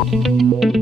Ano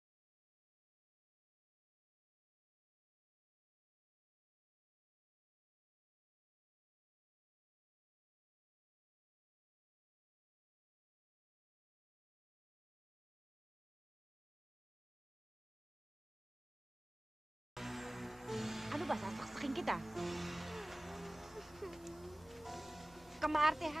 Kamaarte, ha?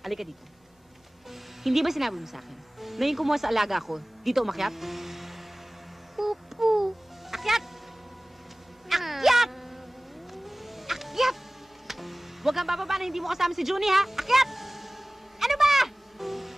Halika dito. Hindi ba sinabi mo sa akin na yung kumuha sa alaga ko, dito umakyat? Opo. Akyat! Akyat! Akyat! Huwag kang bababa na hindi mo kasama si Junie, ha? Akyat! Ano ba?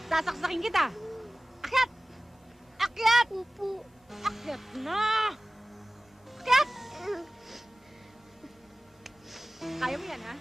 Sasaksakin kita. Akyat! Akyat! Opo. Akyat na! Akyat! Kaya mo yan, ha?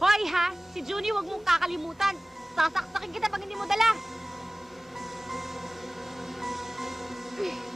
Hoy, ha? Si Junie, huwag mong kakalimutan. Sasaksakin kita pag hindi mo dala. Nikki!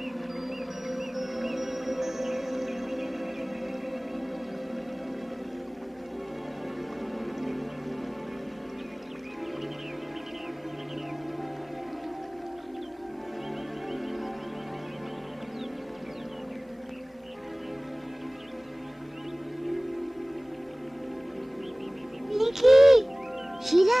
Sheila!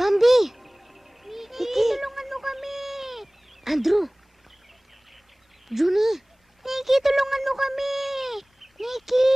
Bambi! Nikki, Nikki! tulungan mo kami! Andrew! Junie! Nikki, tulungan mo kami! Nikki!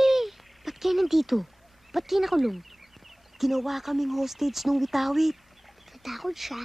Ba't kayo nandito? Ba't kayo nakulong? Ginawa kaming hostage nung witawit. Natakot siya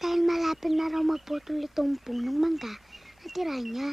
dahil malapit na raw maputol itong punong mangga na tira niya.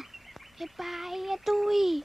Eh, bahay ito eh.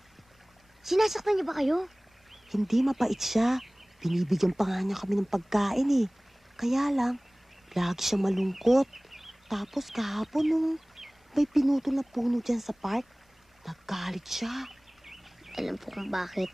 Sinasaktan niyo ba kayo? Hindi mapait siya. Binibigyan pa nga niya kami ng pagkain eh. Kaya lang, lagi siya malungkot. Tapos kahapon nung may pinuto na puno dyan sa park, naggalit siya. Alam po kung bakit.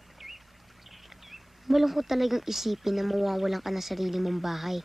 Malungkot talagang isipin na mawawalan ka ng sarili mong bahay.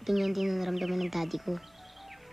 Ganyan din ang naramdaman ng daddy ko.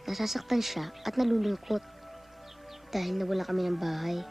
Nasasaktan siya at nalulungkot dahil nawala kami ng bahay.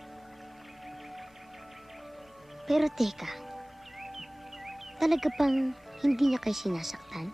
Pero teka, Talaga bang hindi niya kayo sinasaktan?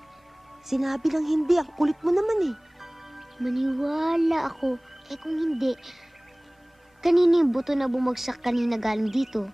Sinabi lang hindi. Ang kulit mo naman eh. Maniwala ako. Eh kung hindi, kanina yung buto na bumagsak kanina galing dito.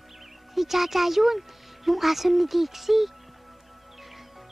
Si Chacha yun. Yung aso ni Dixie.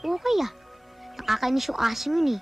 Okay ah. Nakakainis yung aso yun eh.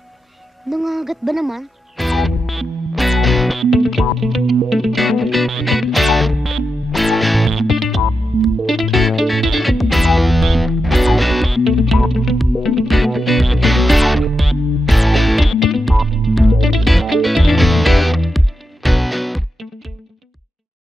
Nangangagat ba naman?